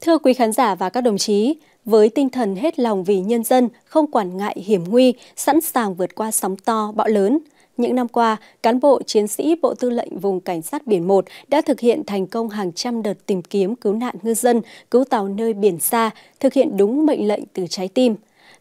Thưa quý khán giả và các đồng chí, với tinh thần hết lòng vì nhân dân, không quản ngại hiểm nguy, sẵn sàng vượt qua sóng to, bão lớn, những năm qua, cán bộ chiến sĩ Bộ Tư lệnh Vùng Cảnh sát Biển 1 đã thực hiện thành công hàng trăm đợt tìm kiếm cứu nạn ngư dân, cứu tàu nơi biển xa, thực hiện đúng mệnh lệnh từ trái tim.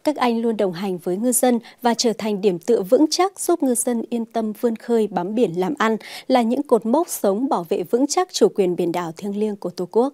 Các anh luôn đồng hành với ngư dân và trở thành điểm tựa vững chắc giúp ngư dân yên tâm vươn khơi bám biển làm ăn là những cột mốc sống bảo vệ vững chắc chủ quyền biển đảo thiêng liêng của Tổ quốc.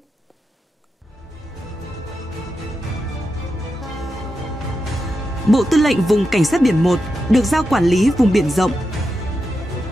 Bộ Tư lệnh Vùng Cảnh sát biển 1 được giao quản lý vùng biển rộng.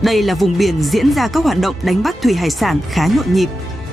Đây là vùng biển diễn ra các hoạt động đánh bắt thủy hải sản khá nhộn nhịp,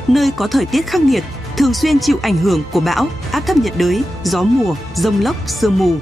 nơi có thời tiết khắc nghiệt, thường xuyên chịu ảnh hưởng của bão, áp thấp nhiệt đới, gió mùa, rông lốc, sương mù,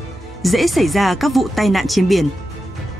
dễ xảy ra các vụ tai nạn trên biển.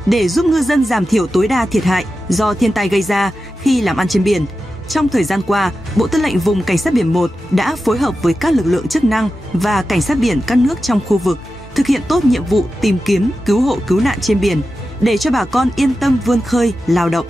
Để giúp ngư dân giảm thiểu tối đa thiệt hại do thiên tai gây ra khi làm ăn trên biển, trong thời gian qua, Bộ Tư lệnh Vùng Cảnh sát biển 1 đã phối hợp với các lực lượng chức năng và cảnh sát biển các nước trong khu vực thực hiện tốt nhiệm vụ tìm kiếm, cứu hộ cứu nạn trên biển để cho bà con yên tâm vươn khơi, lao động.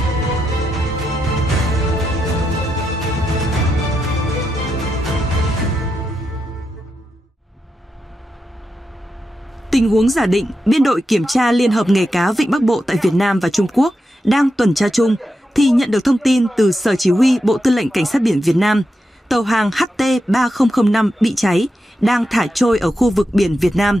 Tình huống giả định, biên đội kiểm tra Liên hợp nghề cá Vịnh Bắc Bộ tại Việt Nam và Trung Quốc đang tuần tra chung thì nhận được thông tin từ Sở Chỉ huy Bộ Tư lệnh Cảnh sát biển Việt Nam – tàu hàng HT3005 bị cháy, đang thả trôi ở khu vực biển Việt Nam.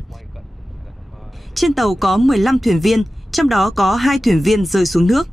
Trên tàu có 15 thuyền viên, trong đó có hai thuyền viên rơi xuống nước.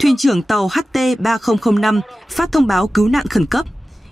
Thuyền trưởng tàu HT3005 phát thông báo cứu nạn khẩn cấp.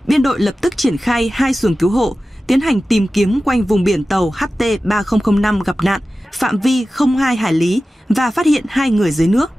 Biên đội lập tức triển khai hai xuồng cứu hộ, tiến hành tìm kiếm quanh vùng biển tàu HT3005 gặp nạn, phạm vi 02 hải lý và phát hiện hai người dưới nước.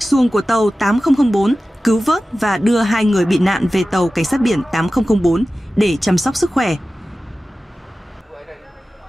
Xuồng của tàu 8004 cứu vớt và đưa hai người bị nạn về tàu cảnh sát biển 8004 để chăm sóc sức khỏe.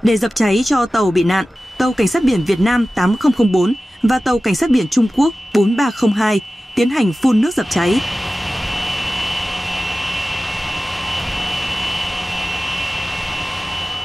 Để dập cháy cho tàu bị nạn, tàu cảnh sát biển Việt Nam 8004 và tàu cảnh sát biển Trung Quốc 4302 tiến hành phun nước dập cháy.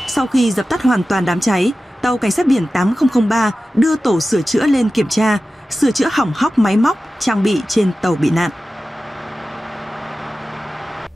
Sau khi dập tắt hoàn toàn đám cháy, tàu cảnh sát biển 8003 đưa tổ sửa chữa lên kiểm tra sửa chữa hỏng hóc máy móc, trang bị trên tàu bị nạn.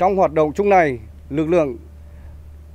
Trong hoạt động chung này, lực lượng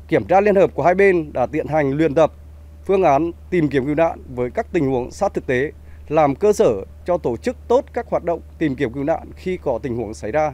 kiểm tra liên hợp của hai bên đã tiến hành luyện tập phương án tìm kiếm cứu nạn với các tình huống sát thực tế, làm cơ sở cho tổ chức tốt các hoạt động tìm kiếm cứu nạn khi có tình huống xảy ra,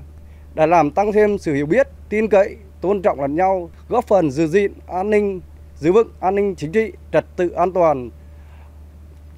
đã làm tăng thêm sự hiểu biết, tin cậy, tôn trọng lẫn nhau, góp phần giữ gìn an ninh, giữ vững an ninh chính trị, trật tự an toàn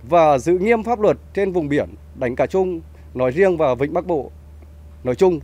và giữ nghiêm pháp luật trên vùng biển đánh cá chung nói riêng và vịnh Bắc Bộ. Nói chung,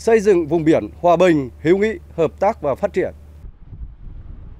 xây dựng vùng biển hòa bình, hữu nghị, hợp tác và phát triển.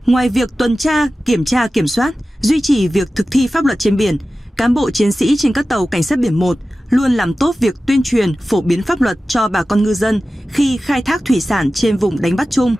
Ngoài việc tuần tra, kiểm tra, kiểm soát, duy trì việc thực thi pháp luật trên biển, cán bộ chiến sĩ trên các tàu cảnh sát biển 1 luôn làm tốt việc tuyên truyền, phổ biến pháp luật cho bà con ngư dân khi khai thác thủy sản trên vùng đánh bắt chung.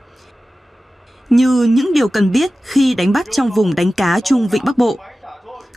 Như những điều cần biết khi đánh bắt trong vùng đánh cá chung Vịnh Bắc Bộ,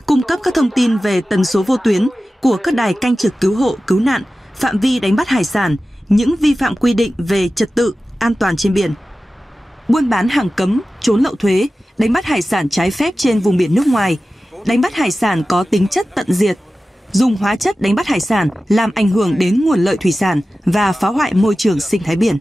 cung cấp các thông tin về tần số vô tuyến của các đài canh trực cứu hộ, cứu nạn, phạm vi đánh bắt hải sản, những vi phạm quy định về trật tự, an toàn trên biển. Buôn bán hàng cấm, trốn lậu thuế, đánh bắt hải sản trái phép trên vùng biển nước ngoài, đánh bắt hải sản có tính chất tận diệt, dùng hóa chất đánh bắt hải sản làm ảnh hưởng đến nguồn lợi thủy sản và phá hoại môi trường sinh thái biển.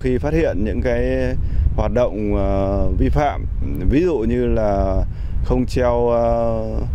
Khi phát hiện những cái hoạt động uh, vi phạm, ví dụ như là không treo uh,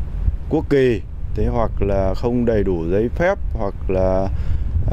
quốc kỳ thế hoặc là không đầy đủ giấy phép hoặc là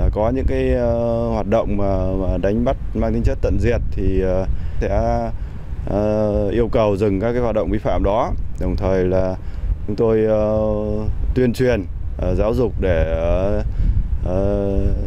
Ờ, có những cái ờ, hoạt động mà, đánh bắt mang tính chất tận diệt thì ờ, sẽ yêu cầu dừng các cái hoạt động vi phạm đó. Đồng thời là chúng tôi tuyên truyền giáo dục để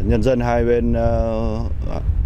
nhân dân hai bên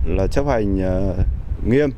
là chấp hành nghiêm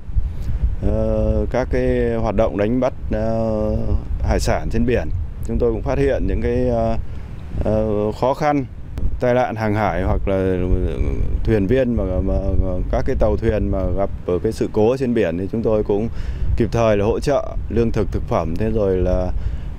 các cái hoạt động đánh bắt hải sản trên biển. Chúng tôi cũng phát hiện những cái khó khăn tai nạn hàng hải hoặc là thuyền viên mà, mà, các cái tàu thuyền mà gặp ở cái sự cố trên biển thì chúng tôi cũng kịp thời là hỗ trợ lương thực thực phẩm thế rồi là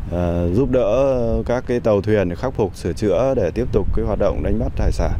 uh, giúp đỡ các cái tàu thuyền để khắc phục sửa chữa để tiếp tục cái hoạt động đánh bắt hải sản.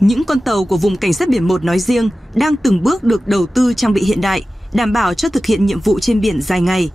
Những con tàu của vùng cảnh sát biển 1 nói riêng đang từng bước được đầu tư trang bị hiện đại, đảm bảo cho thực hiện nhiệm vụ trên biển dài ngày.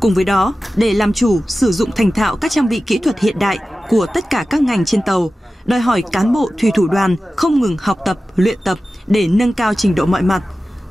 Cùng với đó, để làm chủ sử dụng thành thạo các trang bị kỹ thuật hiện đại của tất cả các ngành trên tàu, đòi hỏi cán bộ thủy thủ đoàn không ngừng học tập, luyện tập để nâng cao trình độ mọi mặt,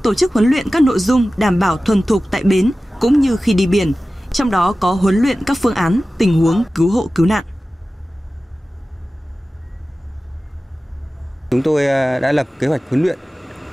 tổ chức huấn luyện các nội dung đảm bảo thuần thục tại bến cũng như khi đi biển, trong đó có huấn luyện các phương án tình huống cứu hộ cứu nạn. Chúng tôi à, đã lập kế hoạch huấn luyện,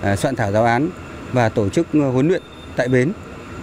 à, soạn thảo giáo án và tổ chức ừ, huấn luyện tại bến.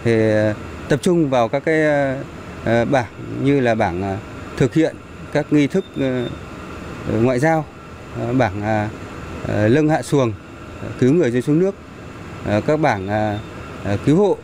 Thì à, tập trung vào các cái ờ, ờ, bảng như là bảng ờ, thực hiện các nghi thức ngoại giao, bảng lưng hạ xuồng, cứu người rơi xuống nước, các bảng cứu hộ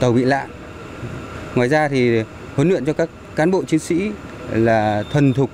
tàu bị nạn. Ngoài ra thì huấn luyện cho các cán bộ chiến sĩ là thuần thục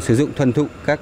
sử dụng thuần thục các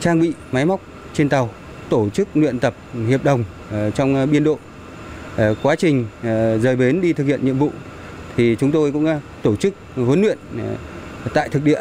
trang bị máy móc trên tàu tổ chức luyện tập hiệp đồng trong biên đội. Ờ, quá trình ờ, rời bến đi thực hiện nhiệm vụ thì chúng tôi cũng ờ, tổ chức huấn luyện tại thực địa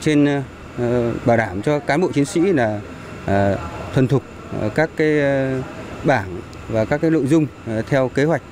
trên bảo đảm cho cán bộ chiến sĩ là thuần thục các cái bảng và các cái nội dung theo kế hoạch.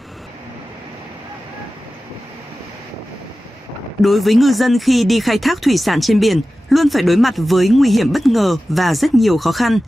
Đối với ngư dân khi đi khai thác thủy sản trên biển, luôn phải đối mặt với nguy hiểm bất ngờ và rất nhiều khó khăn.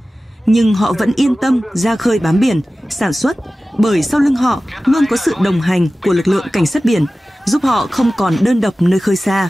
Nhưng họ vẫn yên tâm ra khơi bám biển, sản xuất, bởi sau lưng họ luôn có sự đồng hành của lực lượng cảnh sát biển, giúp họ không còn đơn độc nơi khơi xa.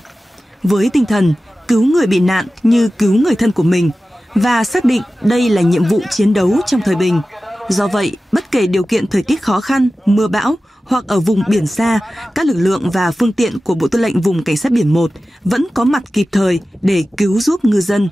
Với tinh thần cứu người bị nạn như cứu người thân của mình và xác định đây là nhiệm vụ chiến đấu trong thời bình. Do vậy, bất kể điều kiện thời tiết khó khăn, mưa bão hoặc ở vùng biển xa, các lực lượng và phương tiện của Bộ Tư lệnh Vùng Cảnh sát Biển 1 vẫn có mặt kịp thời để cứu giúp ngư dân.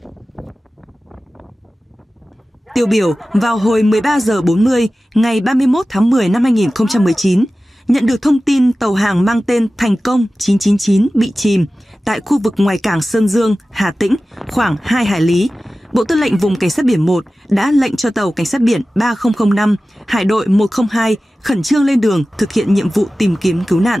Tiêu biểu, vào hồi 13 giờ 40 ngày 31 tháng 10 năm 2019, nhận được thông tin tàu hàng mang tên Thành Công 999 bị chìm tại khu vực ngoài cảng Sơn Dương, Hà Tĩnh, khoảng 2 hải lý, Bộ Tư lệnh Vùng Cảnh sát biển 1 đã lệnh cho tàu Cảnh sát biển 3005, Hải đội 102 khẩn trương lên đường thực hiện nhiệm vụ tìm kiếm cứu nạn.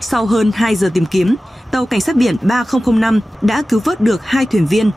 Sau hơn 2 giờ tìm kiếm, tàu Cảnh sát biển 3005 đã cứu vớt được hai thuyền viên.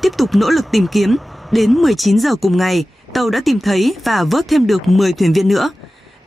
Tiếp tục nỗ lực tìm kiếm, đến 19 giờ cùng ngày, tàu đã tìm thấy và vớt thêm được 10 thuyền viên nữa.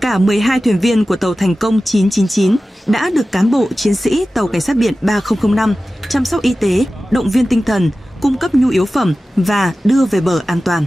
Cả 12 thuyền viên của tàu Thành Công 999 đã được cán bộ chiến sĩ tàu Cảnh sát biển 3005 chăm sóc y tế, động viên tinh thần, cung cấp nhu yếu phẩm và đưa về bờ an toàn.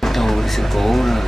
Tàu sự cố là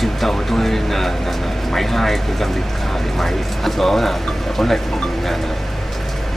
chìm tàu của tôi là, là, là máy hai tôi cầm dịch để máy lúc đó là đã có lệnh là, là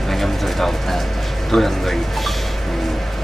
anh em rời tàu à. tôi là người ừ,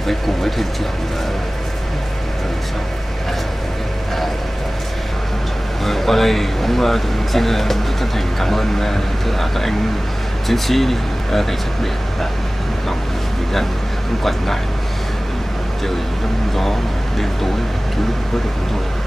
với cùng với thuyền trưởng là rời sau. À. qua đây cũng uh, xin rất chân thành cảm ơn uh, tất cả các anh chiến sĩ cảnh sát biển lòng người dân không quản ngại trời nắng gió đêm tối cứu vớt được chúng tôi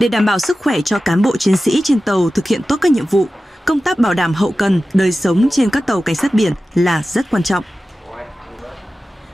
để đảm bảo sức khỏe cho cán bộ chiến sĩ trên tàu thực hiện tốt các nhiệm vụ, công tác bảo đảm hậu cần, đời sống trên các tàu cảnh sát biển là rất quan trọng.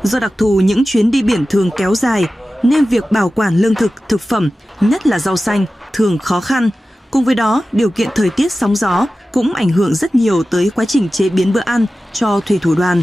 Do đặc thù những chuyến đi biển thường kéo dài, nên việc bảo quản lương thực, thực phẩm, nhất là rau xanh, thường khó khăn. Cùng với đó, điều kiện thời tiết sóng gió cũng ảnh hưởng rất nhiều tới quá trình chế biến bữa ăn cho thủy thủ đoàn.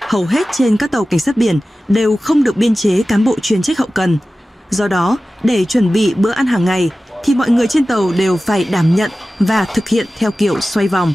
Hầu hết trên các tàu cảnh sát biển đều không được biên chế cán bộ chuyên trách hậu cần. Do đó, để chuẩn bị bữa ăn hàng ngày thì mọi người trên tàu đều phải đảm nhận và thực hiện theo kiểu xoay vòng.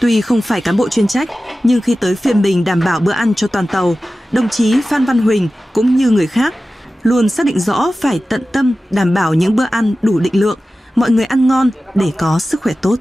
Tuy không phải cán bộ chuyên trách, nhưng khi tới phiên mình đảm bảo bữa ăn cho toàn tàu, đồng chí Phan Văn Huỳnh cũng như người khác luôn xác định rõ phải tận tâm đảm bảo những bữa ăn đủ định lượng mọi người ăn ngon để có sức khỏe tốt.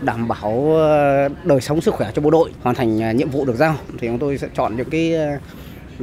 Đảm bảo ờ, đời sống sức khỏe cho bộ đội, hoàn thành ờ, nhiệm vụ được giao thì chúng tôi sẽ chọn những cái ờ,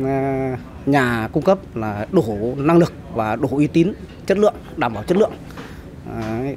Ờ, nhà cung cấp là đủ năng lực và đủ uy tín, chất lượng, đảm bảo chất lượng.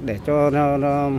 Để cho nó, nó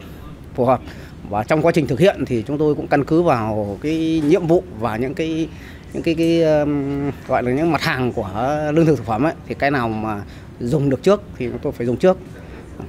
phù hợp. Và trong quá trình thực hiện thì chúng tôi cũng căn cứ vào cái nhiệm vụ và những cái những cái, cái um, gọi là những mặt hàng của lương thực thực phẩm ấy thì cái nào mà dùng được trước thì chúng tôi phải dùng trước.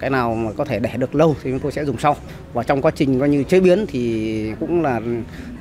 Cái nào mà có thể để được lâu thì chúng tôi sẽ dùng sau. Và trong quá trình coi như chế biến thì cũng là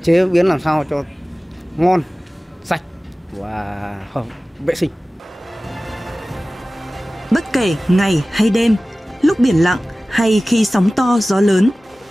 chế biến làm sao cho ngon và vệ sinh bất kể ngày hay đêm lúc biển lặng hay khi sóng to gió lớn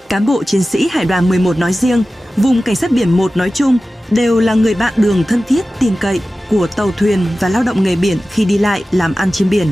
cán bộ chiến sĩ hải đoàn 11 nói riêng vùng cảnh sát biển 1 nói chung đều là người bạn đường thân thiết tin cậy của tàu thuyền và lao động nghề biển khi đi lại làm ăn trên biển.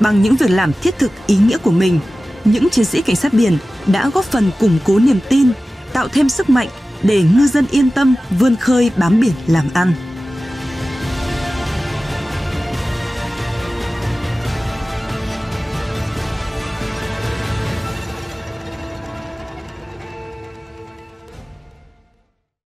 Bằng những việc làm thiết thực ý nghĩa của mình, những chiến sĩ cảnh sát biển đã góp phần củng cố niềm tin, tạo thêm sức mạnh để ngư dân yên tâm vươn khơi bám biển làm ăn.